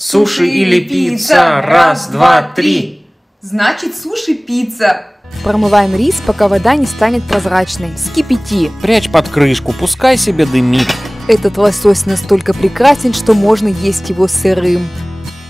Суши или пицца? Раз, два, три. Значит, суши-пицца. Промываем рис, пока вода не станет прозрачной. Скипяти. Прячь под крышку, пускай себе дымит. Этот лосось настолько прекрасен, что можно есть его сырым.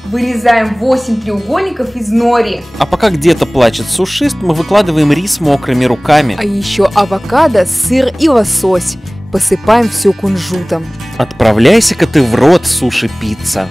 Вырезаем 8 треугольников из нори. А пока где-то плачет сушист, мы выкладываем рис мокрыми руками. А еще авокадо, сыр и лосось. Посыпаем все кунжутом. Отправляйся-ка ты в рот, суши-пицца.